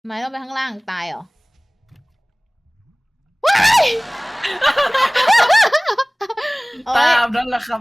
ทำไมต้องไปข้างล่างตายเหรอว้ายตามนั้นแหละครับ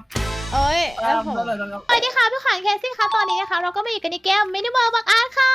โอ้ยตาแล้วมผมนั้นแหละนะครับ สวัสดีค่ะพี่ขานแคสซี่ค่ะตอนนี้นะคะ เราก็มาอยู่กันในเกมมินิมอลบักอาร์ค่ะ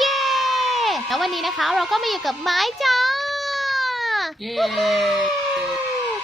เย้แล้ววันนี้นะคะ เราก็มาอยู่กับไม้จ้า เย้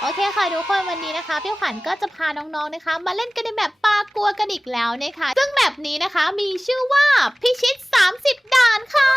โอเคค่ะทุกคนวันนี้นะคะพี่ขวัญก็จะพาน้องๆนะคะ มาเล่นกันในแบบปลากลัวกันอีกแล้วนะคะ ซึ่งแบบนี้นะคะมีชื่อว่าพิชิต 30 ด่านค่ะ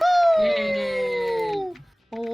เย้ โอ้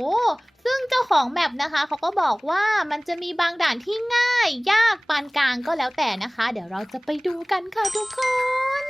ซึ่งเจ้า ของแมปนะคะเขาก็บอกว่ามันจะมีบางด่านที่ง่าย ยากปานกลางก็แล้วแต่นะคะ เดี๋ยวเราจะไปดูกันค่ะทุกคน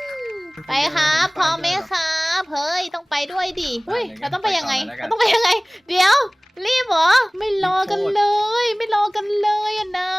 ไปครับพร้อมไหมครับเฮ้ยต้องไปด้วยดิเฮ้ยเราต้องไปยังไงเราต้องไปยังไง เดี๋ยว รีบเหรอไม่รอกันเลย ไม่รอกันเลยอะนะ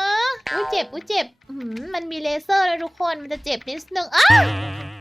อุ้ยเจ็บอุ้ยเจ็บอื้อหือมันมีเลเซอร์เลยทุกคนมันจะเจ็บนิดนึงอ้าว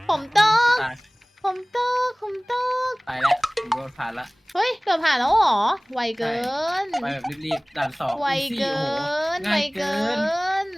ผมตกตายผมตกผมตกตายแล้วผมโดนผ่านละเฮ้ยเกือบผ่านแล้วเหรอ ไวเกิน ไปแบบรีบๆด่านสอง ไวอีซี่เกิโอ้โหนง่ายไวเกิเกิน น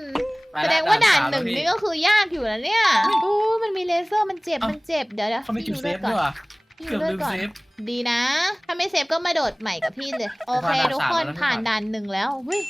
ไปแสละดงว่าด่านสมหนึ่งแล้วนี่พี่ ก็คือยากอยู่แล้วเนี่ยอู้มันมีเลเซอร์มันเจ็บ เอ้ามั มันเจ็บ เดี๋ยวเดี๋ยวเขาไม่เก็บพี่เซดูฟเลือดก่อนด้วยว่ะพี่เกืดูอบเลือลืดมก่อน เซฟ ดีนะ ถ้าไม่เซฟก็มาโดดใหม่กับพี่เลย โอเคผ่านด่านทุกสามคนแล้วนะ ผ่านด่านหนึ่งแล้วหุ้ย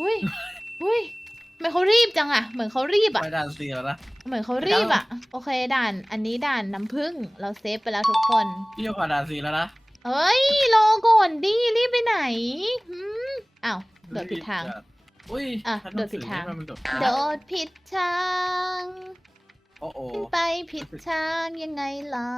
หุ้ยหุ้ยทำไมเขารีบจังอะเหมือนเขารีบอะไปด่านสี่แล้วนะ เหมือนเขารีบอะโอเคด่าน อันนี้ด่านน้ำผึ้งเราเซฟไปแล้วทุกคน พี่จะผ่านด่านสี่แล้วนะเอ้ยรอก่อนดิรีบไปไหนหืมอ้าวโดดผิดทาง อุ้ยอะถ้โดดผิดทางหนัสือนี่มันโดดโดดผิดทางโอ้โหไปผิดทางยังไงล่ะ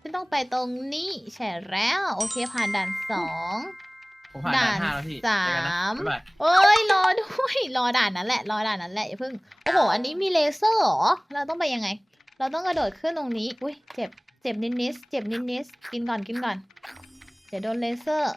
ฉันต้องไปตรงนี้ใช่แล้ว โอเคผ่านด่านสอง ผมผ่านด่านด่านห้าแล้วพี่สาม เจอกันนะบ๊ายบาย เอ้ยรอด้วยรอด่านนั้นแหละรอด่านนั้นแหละอย่าเพิ่งโอ้โหอันนี้มีเลเซอร์เหรอเราต้องไปยังไง เราต้องกระโดดขึ้นตรงนี้อุ้ยเจ็บเจ็บนิดนิดๆเจ็บนิดนิดๆกินก่อนกินก่อนเดี๋ยวโดนเลเซอร์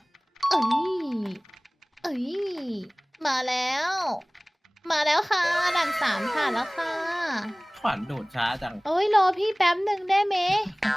เอ้ยเอ้ยมาแล้ว มาแล้วค่ะด่านสามผ่านแล้วค่ะขวัญโดดช้าจัง เอ้ยรอพี่แป๊บหนึ่งได้ไหม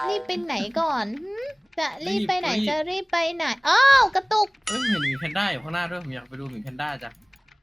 รีบไปไหนก่อนหึ จะรีบไปไหนรีบจะรีบไปไหนอ้าวกระตุกเอ้ยเห็นหมีแพนด้าอยู่ข้างหน้าด้วยผมอยากไปดูหมีแพนด้าจัง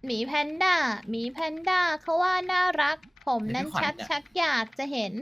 หมีแพนด้าหมีแพนด้าเขาว่าน่ารัก ผมนั้นเดี๋ยวพี่ขวัญชักเนี่ยชักอยากจะเห็น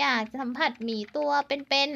อยากจะสัมผัสหมีตัวเป็น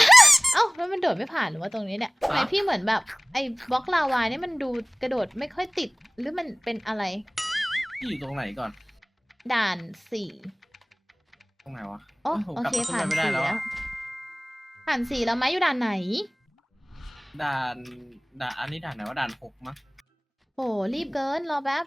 ๆเอ้าแล้วมันโดดไม่ผ่านหรือว่าตรงนี้เนี่ยทำไมพี่เหมือนแบบไอ้บล็อกลาวานี่มันดูกระโดดไม่ค่อยติดหรือมันเป็นอะไร พี่อยู่ตรงไหนก่อน ด่านสี่ตรงไหนวะโอ้เอ้ยผมโอกลับเคไปขึ้นผ่านไปไม่ได้สี่แล้วแล้วอะ ผ่านสี่แล้วไหมอยู่ด่านไหน ด่านด่านอันนี้ด่านไหนว่าด่านหกมั้งโหรีบเกินรอแป๊บ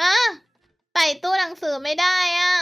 อะไต่ตู้หนังสือไม่ได้อะ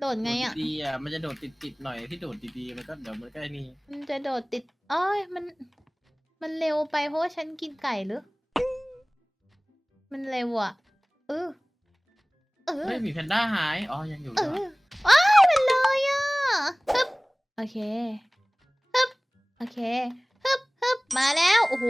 โดดไงอะโดดดีๆอะมันจะโดดติดติดๆหน่อยที่โดดดีๆมันก็เดี๋ยวมันก็ไอ้นี่มันจะโดดติดอ้อยมัน มันเร็วไปเพราะว่าฉันกินไก่หรือ มันเร็วอะเออเออเฮ้ยหมีแพนด้าหายอ๋อยังอยู่เอด้วยออ้ายมันเลยอะฮึบ โอเคฮึบโอเคฮึบฮึบมาแล้ว โอ้โห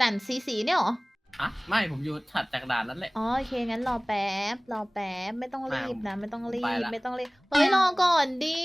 ด่านสีสีเนี่ยเหรอ อะไม่ผมอยู่ถัดจากด่านนั้นแหละ อ๋อโอเค งั้นรอแป๊บ รอแป๊บ ไม่ต้องรีบนะ ไม่ต้องรีไปบละไม่ต้องรีบเฮ้ยรอก่อนดิ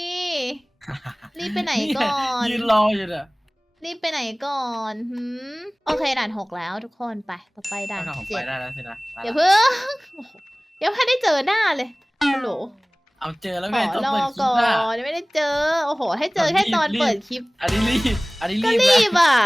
รีบไปไหนก่อน ยืนรออยู่เนี่ยรีบไปไหนก่อนหืมโอเค ด่านหกแล้วทุกคน ไป ต่อไปด่านถ้าผมเจ็ไปดได้แล้วสินะไปอย่าละเพิ่งโอ้โหยังไม่ได้เจอหน้าเลยฮัลโหล เอาเจอแล้วขไงอต้องรอเปิดคลิก่ปอหน้านยังไม่ได้เจอ โอ้โห ให้เจอรีบแค่ตอนรีบเปิดคลิป อันนี้รีบอันนี้ก็รีบรีนะบอะ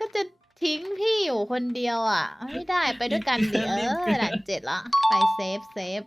ก็จะทิ้งพี่อยู่คนเดียวอะ ไม่ได้ไปด้วยกันดิเอรีบอเกินด่านเจ็ดละ ไปเซฟเซฟ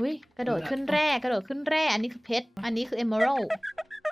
อุ้ยกระโดดขึ้นแร่กระโดดขึ้นแร่ อันนี้คือเพชร อันนี้คือเอมเมอรัล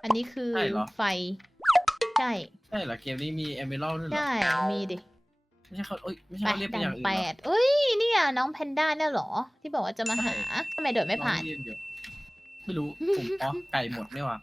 อันนี้คือใช่เหรอไฟ ใช่ ใช่เหรอเกมนี้มีเอเมอรัลด้วยเหรอ ใช่ มีดิ ไม่ใช่เขาเอ้ยไม่ใช่ไปเขาเรียกเป็นด่าอนย่างอื่นแปเหรอดเอ้ยเนี่ยน้องแพนด้าเนี่ยเหรอ ที่บอกว่าจะมาหาทำไมโดดไม่ผ่านลองเรียเดี๋ยวไม่รู้ผมอ๋อไก่หมดเนี่ยว่ะ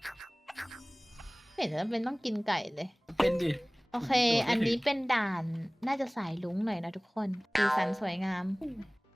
ไม่เห็นจะเป็นต้องกินไก่เลย เป็นดิ โอเค โดดไม่อันนี้ถึงเป็นด่านน่าจะสายลุงหน่อยนะทุกคนสีสันสวยงาม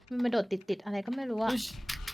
มันมาโดดติดติดๆอะไรก็ไม่รู้อะอุ๊ย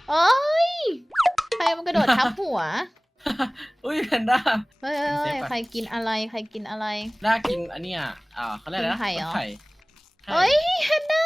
โอ้ยใครมันกระโดดทับหัว อุ้ยแพนด้า เฮ้ยเฮ้ยเซเฮ้ฟยก่อนใครกินอะไรใครกินอะไร น่ากินอันเนี้ยอ่าเขาเรียกอะไรนะกินไข่เหรอไข่ ใช่เฮ้ยแพนด้า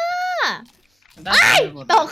แพนด้ากินหมด ตก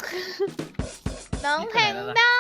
น้องนี่แพไปนไหนแล้วล่ะด้า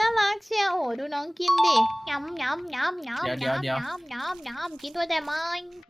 น่ารักเชียวโอ้โหดูน้องกินดิยำยำยำยำเดี๋ยวเดี๋ยวเดี๋ยว ยำยำยำกินด้วยได้ไหม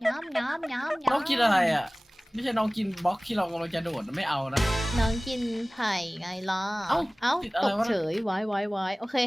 ยำยำยำยำน้องกินอะไรอะ ไม่ใช่น้องกินบล็อกที่เรากำลังจะโดดนะไม่เอานะ น้องกินไผ่ไงล่ะเอ้าเอ้าติดอะตไรกวะ เฉยไว้ไว้ไว้โอเค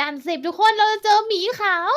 ด่านสิบทุกคนเราจะเจอหมีขาว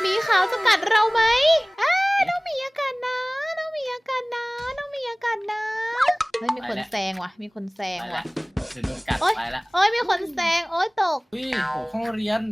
หมีขาวจะกัดเราไหมอ้า ฮ้ยมีคนแซงว่ะ มีคนแซงไปว่ะละเดี๋ยวโดนกัดโอ๊ยไปละโอ้ยมีคนแซง โอ้ยตก อุ้ยโหห้องเรียน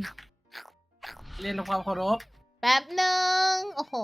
เรียนทำความเคารพแป๊บหนึ่งโอ้โห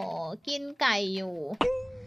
กินไก่อยู่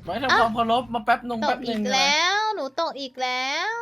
ไว้ทำความเคารพมาแป๊บนงตแป๊กบหอีนึ่งกนะแล้ว หนูตกอีกแล้ว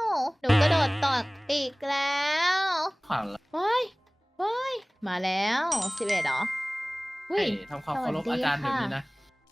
หนูกระโดดตกอีกแล้วผ่านละเฮ้ยเฮ้ยมาแล้วสิบเอ็ดเหรอเฮ้เฮ้ยย ทำความเคารพสวัสดีอาจารย์ค่ะเดี๋ยวนี้นะ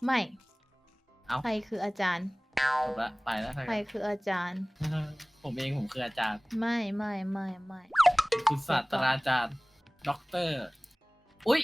ไม่ เอ้า ใครคืออาจารย์ จบละไปแล้วใครคืออาจารย์ ผมเองผมคืออาจารย์ ไม่ไม่ไม่ไม่คือศาสตราจารย์ ด็อกเตอร์ อุ้ย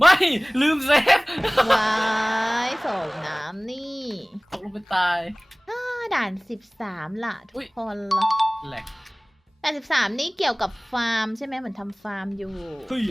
ไม่ ลืมเซฟวายส่งน้ำนี่ตกลงไปตายถ้าด่านสิบสามล่ะอุ๊ทุกยคนละแหลกด่านสิบสามนี่เกี่ยวกับฟาร์มใช่ไหมเหมือนทำฟาร์มอยู่เฮ้ย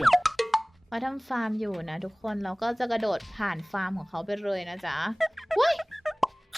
เขาทำฟาร์มอยู่นะทุกคนเราก็จะกระโดดผ่านฟาร์มของเขาไปเลยนะจ๊ะใค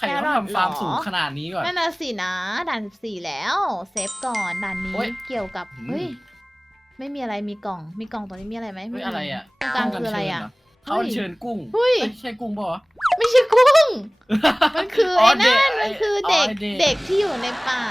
รแคเขารอททำฟาร์มเหรอสูงขนาดนี้ก่อน นั่นน่ะสินะด่านสิบสี่แล้วเซฟก่อนด่านนี้โอ๊ยเกี่ยวกับอืม เฮ้ยไม่มีอะไรมีกล่อง มีกล่องตรงนี้มีอะไรไหมเฮ้ยม่มีอะไรอะตรงกลางคืออะไรอะ เขาอัญเชิญกุ้งเฮ้ยเอ้ยใช่กุ้งป่ะวะ ไม่ใช่กุ้ง มันคืออ๋อไอ้นั่นเด็กมันคืออ๋อเด็กไอ้เด็ก เด็กที่อยู่ในป่า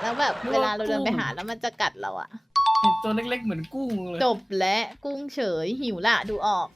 แล้วแบบนึกเวว่าลาเราเดินไปกุ้งหาแล้วมันจะกัดเราอะ เห็นตัวเล็กๆเหมือนกุ้งเลยจบและกุ้งเฉยหิวละดูออก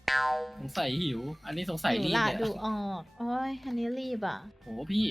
สงสัยหิว อันนี้สงสัยหิวรีบละเนี่ยดูออกโอ้ยอันนี้รีบอะโหพี่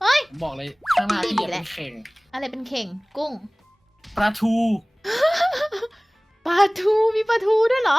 เฮ้ยผมบอกเลยข้างหน้ารีบพี่อีกอะแล้เป็วนเข่ง อะไรเป็นเข่ง กุ้งปลาทูปลาทูมีปลาทูด้วยเหรอ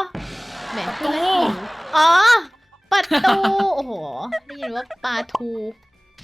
แหมปลาทูพูดแล้วหิวอ๋อปลาทูโอ้โหได้ยินว่าปลาทู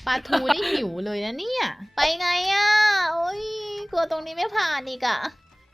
ปลาทูนี่หิวเลยนะเนี่ย ไปไงอะโอ้ยกลัวตรงนี้ไม่ผ่านอีกอะ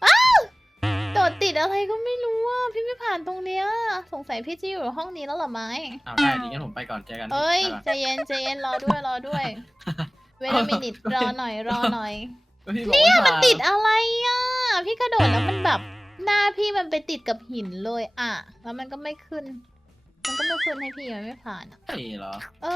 อ้าวโดดติดอะไรก็ไม่รู้อะพี่ไม่ผ่านตรงเนี้ยสงสัยพี่จะอยู่ห้องนี้แล้วเหรอไหมเอาได้ดิงั้นผมไปก่อนเจอกันเอ้ยไปก่อนใจเย็นใจเย็นรอด้วยรอด้วยเวลามินิตรอหน่อยรอหน่อยก็พี่บอกเนี่ยมันติดอะไรอะพี่กระโดดแล้วมันแบบหน้าพี่มันไปติดกับหินเลยอะ แล้วมันก็ไม่ขึ้น มันก็ไม่ขึ้นให้พี่มันไม่ผ่านอะใช่เหรอ เอ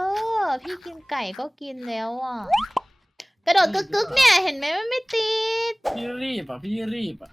อ พี่กินไก่ก็กินแล้วอะ กระโดดกึกกึกๆเนี่ยเห็นไหมมันไม่ติด พี่รีบอะพี่รีบอะ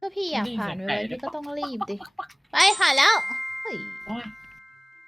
ก็พี่อยากได้ยินผ่านเสียงไว้ไก่เลยด้วยพี่ก็ต้องรีบดิ ไปผ่านแล้วเฮ้ย โอ้ย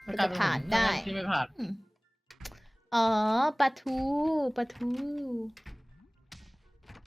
มันจะผ่านได้ ที่ไม่ผ่านอืมอ๋อปลาทูปลาทู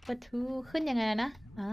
ปลาทูขึ้นยังไงนะอ่า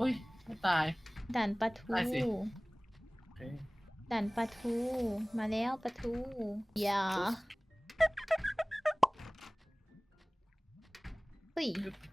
อุ้ยไม่ตาย ด่านปลาทู ได้สิ โอเค ด่านปลาทู มาแล้วปลาทู อย่า เฮ้ย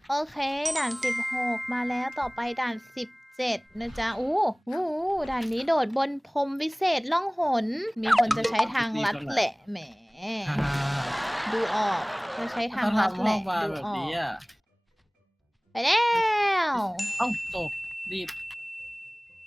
โอเค ด่านสิบหกมาแล้วต่อไปด่านสิบเจ็ดนะจ๊ะโอ้โหด่านนี้โดดบนพรมวิเศษล่องหน มีคนจะใช้ทางลัดแหละแหมฮ่าดูออกจะใช้ทางถ้าลัดทำแหห้อละงมาดูแบบออกนี้อะไปแล้วเอ้าตกรีบ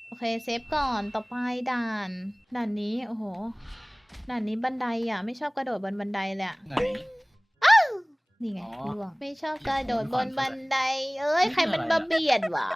โอเค เซฟก่อนต่อไปด่าน ด่านนี้ โอ้โห ด่านนี้บันไดอะ ไม่ชอบกระโดดบนบันไดเลยอะไหน นี่ไงอ๋อ ล่วงไม่ชอบกระโดดบนผมขอบันได เอ้ยนี่ใครมันคืออะไรมาอะเบียดหวะ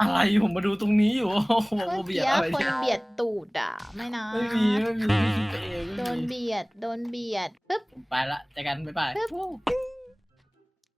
อะไรผมมาดูตรงนี้อยู่โอ้โหเมื่อเบียกี้ดอะไรคนเนี่ยเบียดตูดอะไม่นะไม่มีไม่มีพี่คิดไปเองโดไม่นมีเบียดโดนเบียดปึ๊บผมไปละเจอกันบ๊ายบายปึ๊บ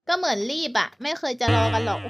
ก็เหมือนรีบอะ ไม่เคยจะรอกันหรอก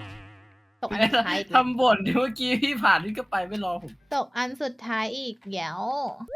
ตกอันสุดท้ายอีกแล้วทำบ่นที่เมื่อกี้พี่ผ่านพี่ก็ไปไม่รอผมตกอันสุดท้ายอีกเดี๋ยว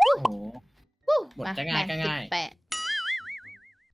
โอ้โห บทจะง่ายก็ง่าย แปด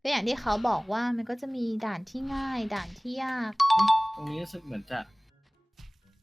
ก็อย่างที่เขาบอกว่ามันก็จะมีด่านที่ง่าย ด่านที่ยาก ตรงนี้รู้สึกเหมือนจะ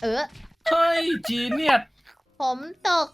เออ เฮ้ย จีเนียสผมตก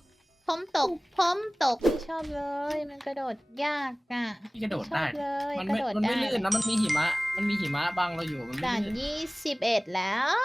ผมตก ผมตกไม่ชอบเลย มันกระโดดยากอะพี่กระโดดชอได้ บเลยมันกระไม่ โดดมันได้ ไม่ลื่นนะ มันมีหิมะ มันมีหิมะบังเราอยู่ มันไม่ด่านลื่นยี่สิบเอ็ดแล้ว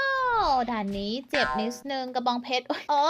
ด่านนี้เจ็บนิดนึงกระบองเพชรโอ๊ยอ๋อ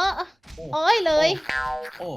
โอ้โอ้ยเลย โอ้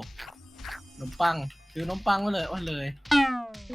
ขนมปัง ถือขนมปังไว้เลยโอ้ยเลย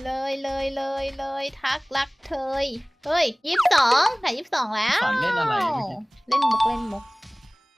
เลยเลยเลยเลยทักรักเธยเฮ้ยยี่สิบสองถ่ายยี่สิบสองแล้วสอนเล่นอะไรเมื่อกี้ เล่นมุกเล่นมุก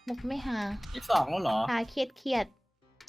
มุกไม่หาที่สองแล้วเหรอหาเครียดเครียด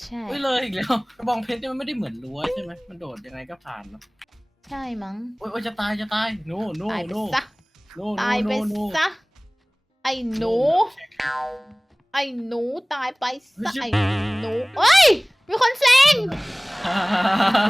ใช่เฮ้ยเลยอีกแล้วกระบองเพชรเนี่ยมันไม่ได้เหมือนรั้วใช่ไหมมันโดดยังไงก็ผ่านเนอะใช่มั้งโอ้ยโอ้ยจะตายจะตายโน่โน่ตายไปโน่ซะโน่ตายไปโน่โน่ซะไอ้หนู ไอ้หนูตายไปซะไอ้หนูเอ้ย มีคนแซง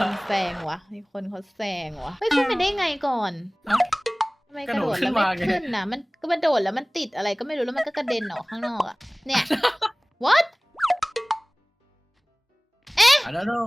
คนแซงวะมีคนเขาแซงวะเฮ้ยขึ้นไปได้ไงก่อนฮะทำไมกระโดดแล้วไม่ขึ้นนะมันก็มันโดดแล้วมันติดอะไรก็ไม่รู้แล้วมันก็กระเด็นออกข้างนอกอะเนี่ย what I don't know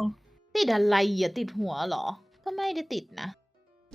ติดอะไรอะติดหัวเหรอ ก็ไม่ได้ติดนะ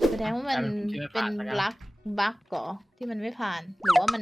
แสดงว่ามันกลายเป็นผมที่ไม่เป็ผ่านนแล้วกันบั๊กบั๊กก่อที่มันไม่ผ่าน หรือว่ามัน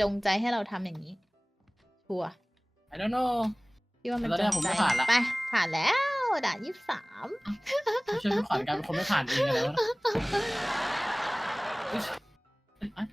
จงใจให้เราทำอย่างนี้ ชัวร์ I don't know พี่ว่ามันแล้วจเนี่ยงผมใจไม่ผ่านละ ไป ผ่านแล้วด่านยี่สิบสามผมช่วยพี่ขวัญกลายเป็นคนไม่ผ่านเองแล้วนะอุ๊ยอะ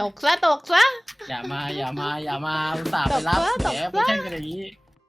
ตกซะตกซะ อย่ามาอย่ามาอย่ามาอุตส่าห์ไปรับตกแหซะมไม่ใช่กันอย่างนี้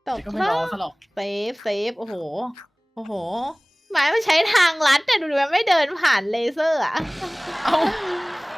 ตกเดี๋ยวก็ไม่ซะรอซะหรอกเซฟเซฟโอ้โห โอ้โห หมายว่าใช้ทางลัดแต่ดูมันไม่เดินผ่านเลเซอร์อะเอ้า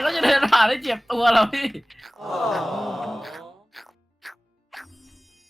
แล้วจะเดินผ่านได้เจ็บตัวเหรอพี่เห็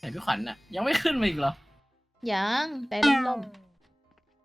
นพี่ขวัญน่ะ ยังไม่ขึ้นมาอีกเหรอยังใจล่ม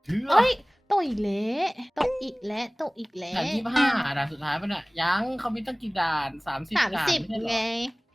เฮ้ๆเอ้ยตกอีกแล้วตกอีกแล้วตกอีกแล้ด่านวที่ห้าด่านสุดท้ายป่ะน่ะยังเขามีตั้งกี่ด่านสามสิบสามด่านสิบไม่ใช่เหรไง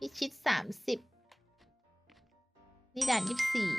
อพิชิตสามสิบนี่ด่านยี่สิบสี่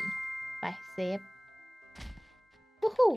ไปเซฟวู้ฮู้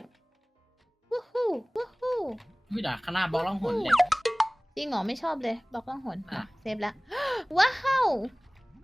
วู้ฮู้วู้ฮู้พี่ด่านข้างหน้าบล็อกล่องหนเลยจริงเหรอไม่ชอบเลยบอกล่องหนอะ เซฟแล้วว้าว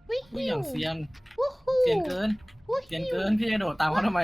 วิอุ้ยอย่างเซียนวู้ฮู้เซียนเกินวู้เซียนฮิวเกินพี่จะโดดตามเขาทำไม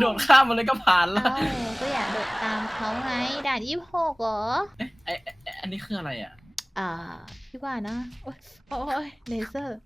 โดดข้ามมาเลยก็ผ่านละเอ้าก็อยากโดดตามเขาไงด่านยี่สิบหกเหรอไอ้ไอ้ไอ้อันนี้คืออะไรอะ อ่าพี่ว่านะ โอ๊ยโอ๊ยเลเซอร์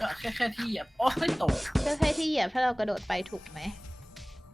ก็แค่แค่ที่เหยียบโอ้ยตกก็แค่ที่เหยียบถ้าเรากระโดดไปถูกไหม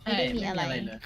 ไม่ได้มีอะไรเลย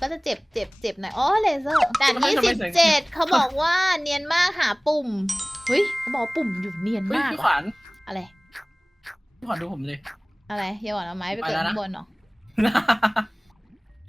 แล้วก็จะเจ็บเจ็บเจ็บหน่อยอ๋อเลเซอร์ด่านทำไมที่ทำไมสิบเสียงเจ็ดเขาบอกว่าเนียนมากหาปุ่มเฮ้ยเขาบอกว่าปุ่มอยู่เนียนเฮ้ยมากพี่ขวัญอะไรพี่ขวัญดูผมเลยอะไรอย่าหวานเอาไม้ไปไปเกิดแล้วนะข้างบนเหรอ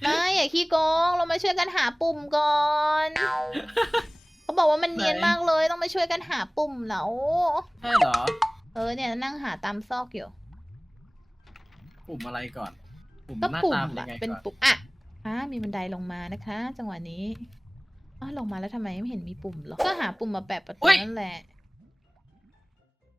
ไม่อย่าขี้โกงเรามาช่วยกันหาปุ่มก่อนเขาบอกว่ามันเนียนมากเลยต้องมาช่วยกันหาปุ่มแล้วใช่เหรอ เออเนี่ยนั่งหาตามซอกอยู่ปุ่มอะไรก่อน ปุ่มก็หน้าปุ่มตาเป็นอะยังไงเป็นก่อนปุ่มอะอ่า มีบันไดลงมานะคะ จังหวะนี้อ๋อลงมาแล้วทำไมไม่เห็นมีปุ่มหรอ ก็หาปุ่มมาแปะประตูนั่นแหละ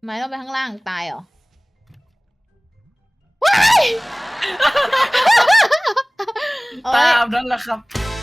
ไม้ต้องไปข้างล่างตายเหรอ ว้ายตามนั่นแหละครับ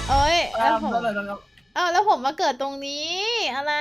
โอ้ยแล้ตาวมผมนั่นแหละนะครับเอ้าแล้วผมมาเกิดตรงนี้ อะไร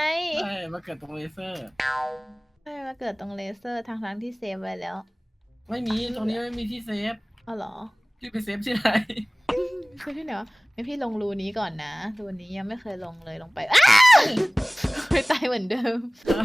ใช่มาเกิดตรงเลเซอร์ ไม่มาเกิดตรงเลเซอร์ทางทางๆที่เซฟไว้แล้วไม่มีตรงนี้ไม่มีที่เซฟเอาเหรอ ที่ไปเซฟที่ไหน คือพี่เหนียวงั้นพี่ลงรูนี้ก่อนนะ รูนี้ยังไม่เคยลงเลยลงไปอ้าวไม่ตายเหมือนเดิม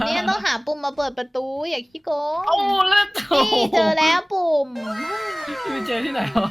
เนี่ยต้องหาปุ่มมาเปิดประตู อย่าขี้โกงโอ้เลือดโนี่เจอแล้วปุ่ม พี่ไปเจอที่ไหนวะ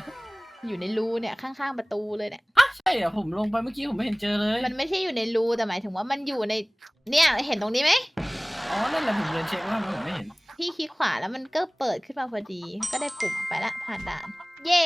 อยู่ในรูเนี่ยข้างๆประตูเลยเนี่ยใช่เหรอผมลงไปเมื่อกี้ผมไม่เห็นเจอเลย มันไม่ใช่อยู่ในรูแต่หมายถึงว่ามันอยู่ใน เนี่ยเห็นตรงนี้ไหมอ๋อ นั่นแหละผมเดินเช็คว่าทำไมผมไม่เห็น พี่คลิกขวาแล้วมันก็เปิดขึ้นมาพอดี ก็ได้ปุ่มไปละผ่านด่าน เย้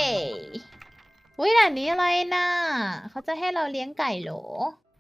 อุ้ยด่านนี้อะไรน่ะเขาจะให้เราเลี้ยงไก่เหรอ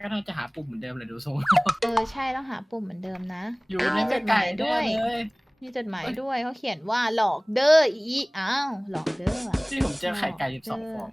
ก็น่าจะหาปุ่มเหมือนเดิมเลยดูทรงเออใช่ต้องหาปุ่มเหมือนเดิมนะ อยู่เฮ้ในมีจแม่ดหมาไก่ยด้ด้ววยยเลยมีจดหมายเอ้ยด้วยเขาเขียนว่าหลอกเด้ออีอ้าวหลอกเด้อว่ะที่ผมเจอไข่ไก่สิบสองฟอง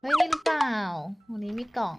เฮ้ยนี่หรือเปล่าตรงนี้มีกล่อง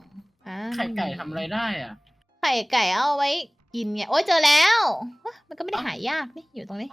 อ่าไข่ไก่ทำอะไรได้อะ ไข่ไก่เอาไว้กินไงโอ้ยเจอแล้ววะมันก็ไม่ได้หายากนี่อยู่ตรงนี้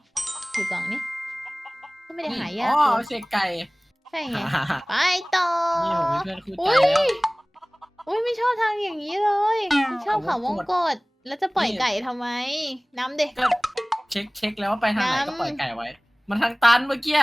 อยู่กล่องนี้ก็ไม่ได้หายากอ๋อเลยเสกไก่ ใช่ไง ไปต่อ นี่ผมมีเพื่อนคู่อุ้ใจยแล้ว อุ้ยไม่ชอบทางอย่างนี้เลยไม่ชอบเขาวงกดแล้วจะปล่อยนี่ ไก่ทำไม น้ำเด็ก็เช็คเช็คแล้วว่าไปทางไหนน้ำก็ปล่อยไก่ไว้ มันทางตันเมื่อกี้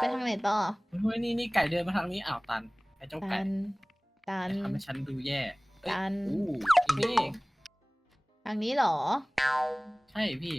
ไปทางไหนต่อเฮ้ยนี่นี่ไก่เดินมาทางนี้อ้าวตันไอ้เจ้าไก่ตันตัน ทำให้ฉันดูแย่เอ้ยตัน อู้อีนี่เองทางนี้เหรอใช่พี่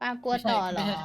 ปากลัวไม่ใช่ต่อเหรไม่อ ใช่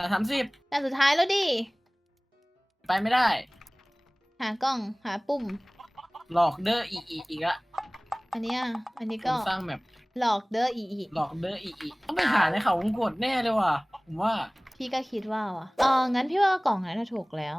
แต่สามสิบแต่สุดท้ายแล้วดิ ไปไม่ได้ หากล้องหาปุ่ม หลอกเดอร์อีอีอีกละอันเนี้ยอันนี้ผก็มสร้างแบบหลอกเด้ออีอีหลอกเดอร์อีอีต้องไปหาในเขาวงกดแน่เลยว่ะผมว่า พี่ก็คิดว่าว่ะเอองั้นพี่ว่ากล่องนั้นน่ะถูกแล้ว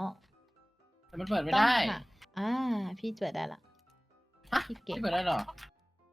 แต่มันเปิดไม่ต้องได้หาอ่า พี่เปิดได้ละฮะ พี่เก่งไม่เปิดได้หรอ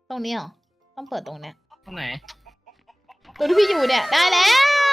ตรงนี้เหรอ ต้องเปิดตรงเนี้ยตรงไหน ตัวที่พี่อยู่เนี่ยได้แล้ว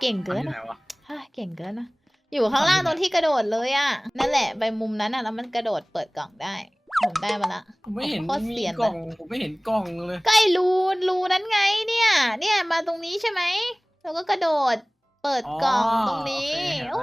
เก่งเกินที่อะไหนวะเฮ้ยเก่งเกินนะอยู่ข้างล่างทำตยังไงรงที่กระโดดเลยอะ นั่นแหละไปมุมนั้นอะแล้วมันกระโดดเปิดกล่องได้ ผมได้มาละผมไม่เห็นโคตรมีเสียนกล่องเลยผมไม่เห็นกล่องเลย ใกล้รูรูนั้นไงเนี่ย เนี่ยมาตรงนี้ใช่ไหมแล้วก็กระโดดเปิดกล่องตรงนี้อ๋อโอ้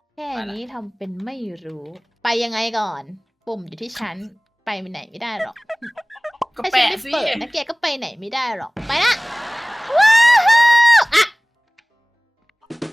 โอเคแค่นี้ทำเป็นไม่รู้ ไปยังไงก่อน ปุ่มอยู่ที่ฉันไปไหนไม่ได้หรอกก็ถ้าฉันแปะไม่สิเปิดนะแกก็ไปไหนไม่ได้หรอกไปละว้าวอะ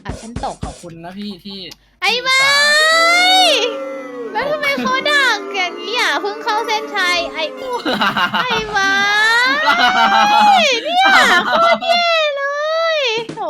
อะฉันตก ขอบคุณนะพี่ที่ไอ้ไม้แล้วทำไมเขาดักอย่างนี้อะเพิ่งเข้าเส้นชัยไอ้ไอ้ไม้เนี่ยโคตรแย่เลยโอ้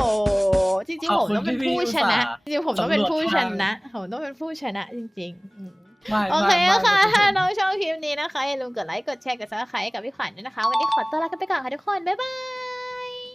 จริงๆผมต้องเป็นผู้ชนะ จริงๆผมต้องเป็นผู้ชนะผมต้องเป็นผู้ชนะจริงๆอืมไม่โอเคไม่ไม่ค่ะไม่ถ้าน้องชอบคลิปนี้นะคะ อย่าลืมกดไลค์ กดแชร์ กดซับสไครต์กับพี่ขวัญด้วยนะคะ วันนี้ขอตัวลากันไปก่อนค่ะทุกคน บ๊ายบาย